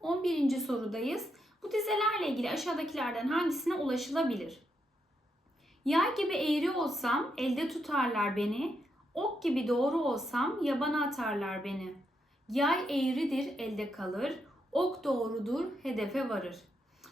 11. sorudayız. Bu dizelerle ilgili aşağıdakilerden hangisine ulaşılabilir? Yay gibi eğri olsam elde tutarlar beni. Ok gibi doğru olsam yabana atarlar beni. Yay eğridir elde kalır. Ok doğrudur hedefe varır.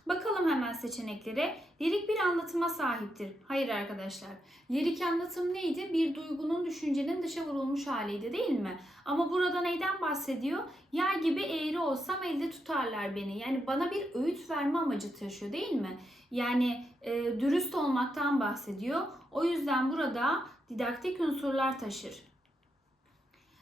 Bakalım hemen seçeneklere. Lirik bir anlatıma sahiptir. Hayır arkadaşlar. Lirik anlatım neydi? Bir duygunun, düşüncenin dışa vurulmuş haliydi değil mi? Ama burada neyden bahsediyor? Yay gibi olsam elde tutarlar beni. Yani bana bir öğüt verme amacı taşıyor değil mi? Yani e, dürüst olmaktan bahsediyor. O yüzden burada didaktik unsurlar taşır.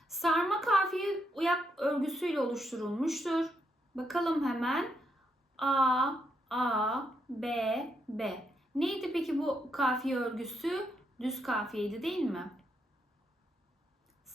Sarma kafiye uyak örgüsüyle oluşturulmuştur. Bakalım hemen. A, A, B, B. Neydi peki bu kafiye örgüsü? Düz kafiyeydi değil mi?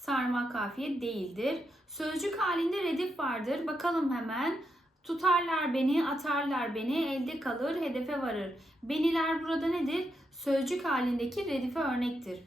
Sarma kafiye değildir. Sözcük halinde redif vardır. Bakalım hemen. Tutarlar beni, atarlar beni, elde kalır, hedefe varır. Beniler burada nedir? Sözcük halindeki redife örnektir.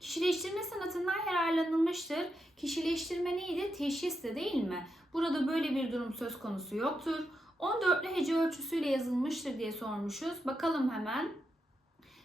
Kişileştirme sanatından yararlanılmıştır. Kişileştirme neydi? Teşhisti değil mi? Burada böyle bir durum söz konusu yoktur. 14'lü hece ölçüsüyle yazılmıştır diye sormuşuz. Bakalım hemen.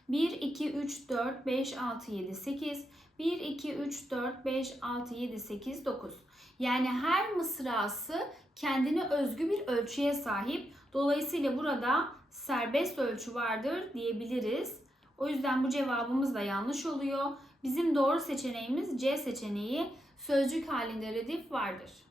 1, 2, 3, 4, 5, 6, 7, 8. 1, 2, 3, 4, 5, 6, 7, 8, 9. Yani her mısrası kendine özgü bir ölçüye sahip. Dolayısıyla burada serbest ölçü vardır diyebiliriz. O yüzden bu cevabımız da yanlış oluyor. Bizim doğru seçeneğimiz C seçeneği. Sözcük halinde redif vardır.